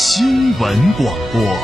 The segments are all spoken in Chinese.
新闻广播。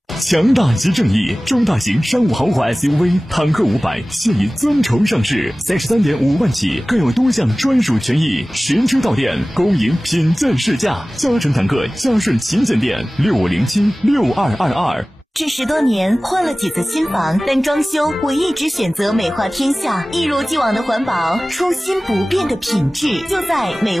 强大即正义，中大型商务豪华 SUV 坦克五百现已尊崇上市，三十三点五万起，更有多项专属权益。实车到店，恭迎品鉴试驾。嘉诚坦克嘉顺旗舰店六五零七六二二二。这十多年换了几次新房，但装修我一直选择美化天下，一如既往的环保，初心不变的品质，就在美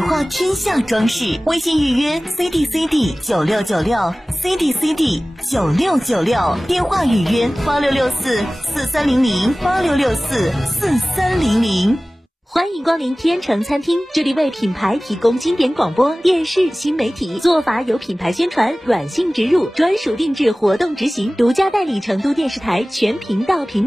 化天下装饰。微信预约 C D C D 九六九六 C D C D 九六九六，电话预约八六六四四三零零八六六四四三零零。欢迎光临天成餐厅，这里为品牌提供经典广播电视新媒体做法，有品牌宣传、软性植入、专属定制活动执行，独家代理成都电视台全频道频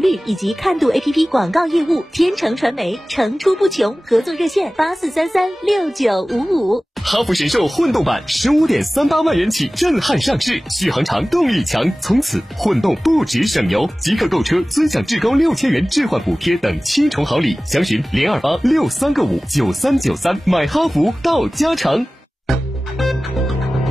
率以及看度 APP 广告业务。天成传媒层出不穷，合作热线八四三三六九五五。哈弗神兽混动版十五点三八万元起震撼上市，续航长，动力强，从此混动不止省油，即刻购车尊享至高六千元置换补贴等七重好礼，详询零二八六三个五九三九三，买哈弗到家城。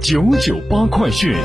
九九八快讯。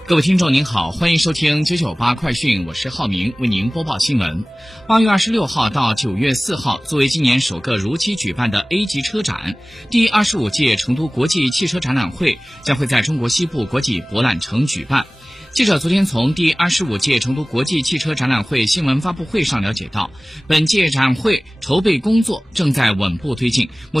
各位听众您好，欢迎收听九九八快讯，我是浩明，为您播报新闻。八月二十六号到九月四号，作为今年首个如期举办的 A 级车展，第二十五届成都国际汽车展览会将会在中国西部国际博览城举办。记者昨天从第二十五届成都国际汽车展览会新闻发布会上了解到，本届展会筹备工作正在稳步推进，目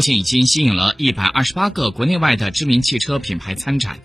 前已经吸引了一百二十八个国内外的知名汽车品牌参展。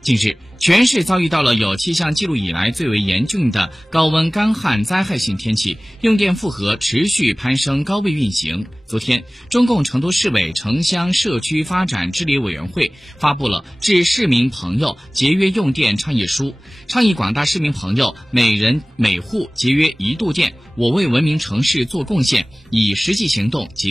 近日，全市遭遇到了有气象记录以来最为严峻的高温干旱灾害性天气，用电负荷持续攀升，高位运行。昨天，中共成都市委城乡社区发展治理委员会发布了致市民朋友节约用电倡议书，倡议广大市民朋友每人每户节约一度电，我为文明城市做贡献，以实际行动节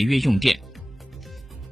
约用电。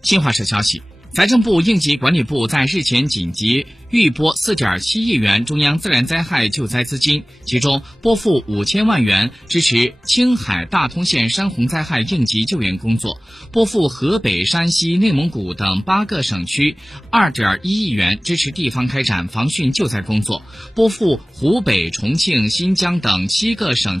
新华社消息。财政部应急管理部在日前紧急预拨四点七亿元中央自然灾害救灾资金，其中拨付五千万元支持青海大通县山洪灾害应急救援工作，拨付河北、山西、内蒙古等八个省区二点一亿元支持地方开展防汛救灾工作，拨付湖北、重庆、新疆等七个省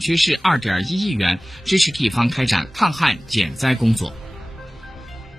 区市二点一亿元支持地方开展抗旱减灾工作。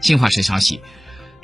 新华社消息。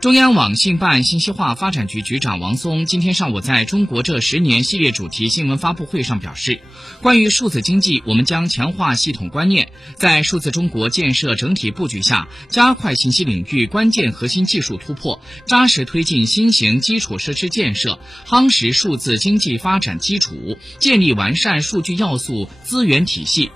中央网信办信息化发展局局长王松今天上午在中国这十年系列主题新闻发布会上表示，关于数字经济，我们将强化系统观念，在数字中国建设整体布局下，加快信息领域关键核心技术突破，扎实推进新型基础设施建设，夯实数字经济发展基础，建立完善数据要素资源体系，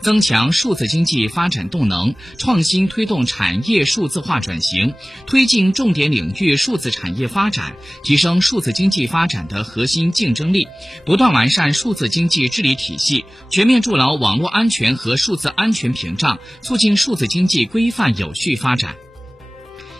增强数字经济发展动能，创新推动产业数字化转型，推进重点。领域数字产业发展，提升数字经济发展的核心竞争力，不断完善数字经济治理体系，全面筑牢网络安全和数字安全屏障，促进数字经济规范有序发展。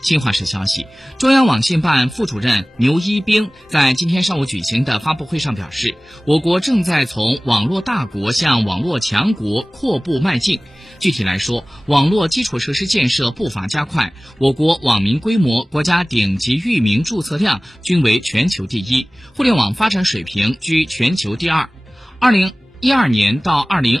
新华社消息，中央网信办副主任牛一兵在今天上午举行的发布会上表示，我国正在从网络大国向网络强国阔步迈进。具体来说，网络基础设施建设步伐加快，我国网民规模、国家顶级域名注册量均为全球第一，互联网发展水平居全球第二。二零一二年到二零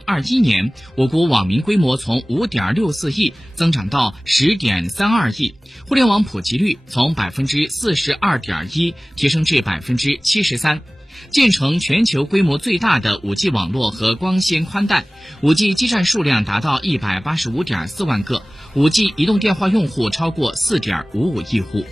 二一年，我国网民规模从五点六四亿增长到十点三二亿，互联网普及率从百分之四十二点一提升至百分之七十三。建成全球规模最大的 5G 网络和光纤宽带，5G 基站数量达到一百八十五点四万个，5G 移动电话用户超过四点五五亿户。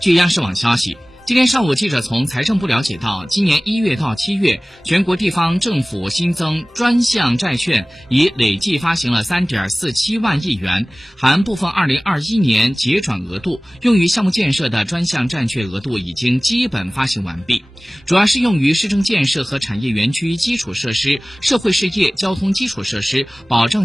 据央视网消息。今天上午，记者从财政部了解到，今年一月到七月，全国地方政府新增专项债券已累计发行了三点四七万亿元，含部分二零二一年结转额度，用于项目建设的专项债券额度已经基本发行完毕，主要是用于市政建设和产业园区基础设施、社会事业、交通基础设施、保障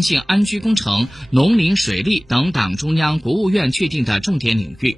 性安居工程、农林水利等党中央、国务院确定的重点领域。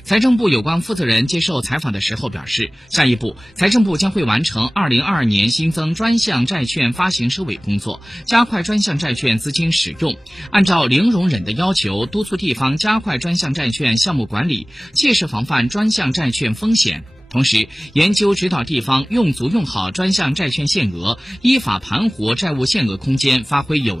财政部有关负责人接受采访的时候表示，下一步，财政部将会完成二零二二年新增专项债券发行收尾工作，加快专项债券资金使用，按照零容忍的要求，督促地方加快专项债券项目管理，切实防范专项债券风险。同时，研究指导地方用足用好专项债券限额，依法盘活债务限额空间，发挥有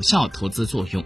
效投资作用。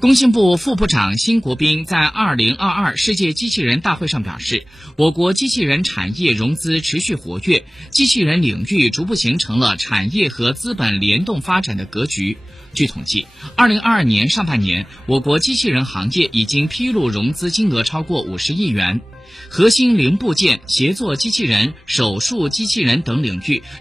工信部副部长辛国斌在二零二二世界机器人大会上表示，我国机器人产业融资持续活跃，机器人领域逐步形成了产业和资本联动发展的格局。据统计，二零二二年上半年，我国机器人行业已经披露融资金额超过五十亿元。核心零部件、协作机器人、手术机器人等领域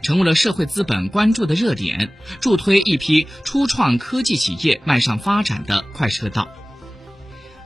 成为了社会资本关注的热点，助推一批初创科技企业迈上发展的快车道。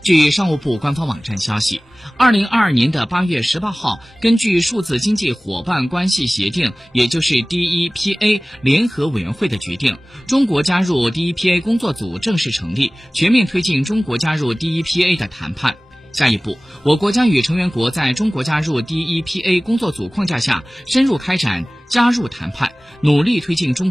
据商务部官方网站消息，二零二二年的八月十八号，根据数字经济伙伴关系协定，也就是 DEPA 联合委员会的决定，中国加入 DEPA 工作组正式成立，全面推进中国加入 DEPA 的谈判。下一步，我国将与成员国在中国加入 DEPA 工作组框架下，深入开展加入谈判，努力推进中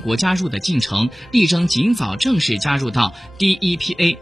国加入的进程，力争尽早正式加入到 DEPA，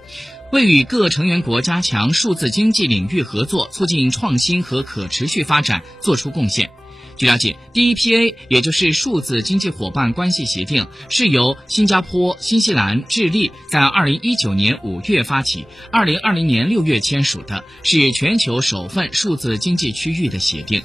为与各成员国加强数字经济领域合作、促进创新和可持续发展作出贡献。据了解，DEPA 也就是数字经济伙伴关系协定，是由新加坡、新西兰、智利在二零一九年五月发起，二零二零年六月签署的，是全球首份数字经济区域的协定。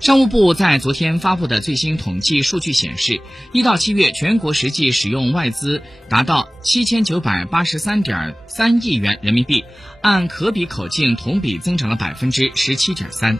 商务部在昨天发布的最新统计数据显示，一到七月全国实际使用外资达到七千九百八十三点三亿元人民币，按可比口径同比增长了百分之十七点三。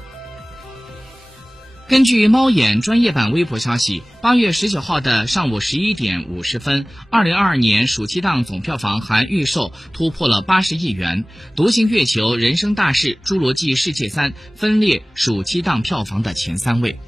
根据猫眼专业版微博消息，八月十九号的上午十一点五十分，二零二二年暑期档总票房含预售突破了八十亿元，《独行月球》《人生大事》《侏罗纪世界三》分列暑期档票房的前三位。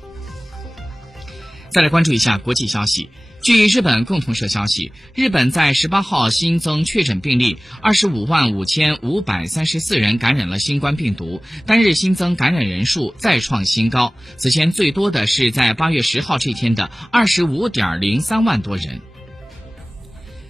再来关注一下国际消息。据日本共同社消息，日本在十八号新增确诊病例二十五万五千五百三十四人感染了新冠病毒，单日新增感染人数再创新高。此前最多的是在八月十号这天的二十五点零三万多人。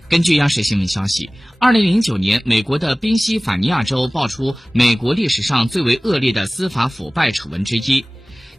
根据央视新闻消息，二零零九年，美国的宾夕法尼亚州爆出美国历史上最为恶劣的司法腐败丑闻之一。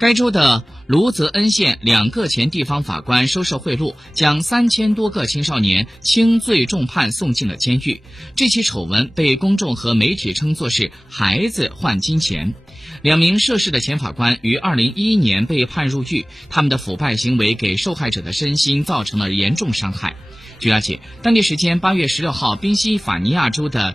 该州的卢泽恩县两个前地方法官收受贿赂，将三千多个青少年轻罪重判送进了监狱。这起丑闻被公众和媒体称作是“孩子换金钱”。两名涉事的前法官于二零一一年被判入狱，他们的腐败行为给受害者的身心造成了严重伤害。据了解，当地时间八月十六号，宾夕法尼亚州的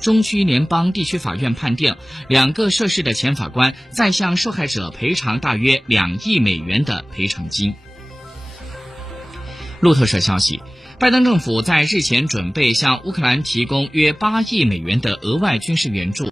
中区联邦地区法院判定，两个涉事的前法官再向受害者赔偿大约两亿美元的赔偿金。路透社消息，拜登政府在日前准备向乌克兰提供约八亿美元的额外军事援助。